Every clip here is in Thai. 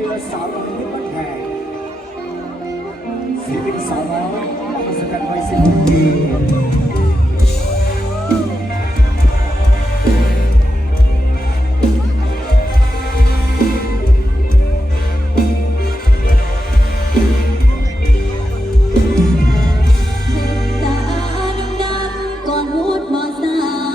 และสาวน้อยนิดมันแพงศิลปินสาวน้อยมหัศจรรย์วัยสิบหกปี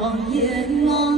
มองยืนมง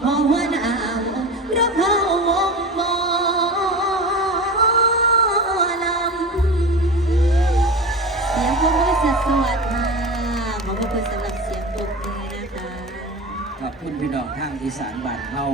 พอวนาวงรับพอวงมอลำเสียงพวกมือสัดวัดิ์ะขอบคุณสำหรับ ขอบคุณพี่น้องทางอีสานบ้านเฮา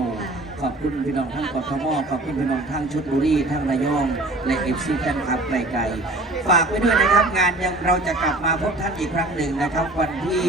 ขอบคุณพี่น้องทางกทมขอบคุณพี่น้องทางชลบุรีทางระยองและเอฟซีแฟนคลับไกลๆฝากไว้ด้วยนะครับงานยังเราจะกลับมาพบท่านอีกครั้งหนึ่งนะครับ วันที่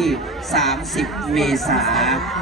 30 เมษา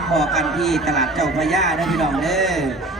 พอกันที่ตลาดเจ้าพระยานะพี่น้องเด้อ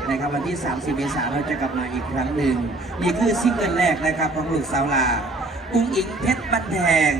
นะครับวันที่ 30 เมษาเราจะกลับมาอีกครั้งหนึ่งนี่คือซิงเกิลแรกนะครับของลูกสาวลาอุ้งอิงเพชรบันแทง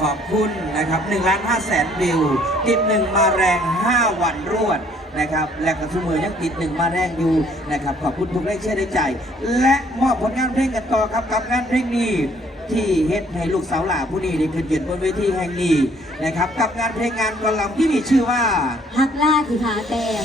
ขอบคุณนะครับ1ล้าน5แสนวิว ติดหนึ่งมาแรง 5 วันรวดนะครับและกระทุมือยังติดหนึ่งมาแรงอยู่นะครับขอบคุณทุกแรงเชื่อได้ใจ และมอบผลงานเพลงกันต่อครับกับงานเพลงนี้ที่เฮ็ดให้ลูกสาวหล่าผู้นี้ได้ขึ้นยืนบนเวทีแห่งนี้นะครับ กับงานเพลงงานกลำที่มีชื่อว่าฮักล่าที่ผาแต้ม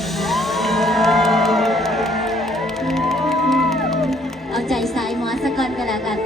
เอาใจสายหมอสกอนกันละกัน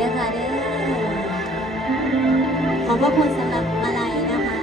ว่าคุณสำหรับอะไรนะคะ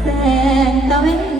แสงตะเวน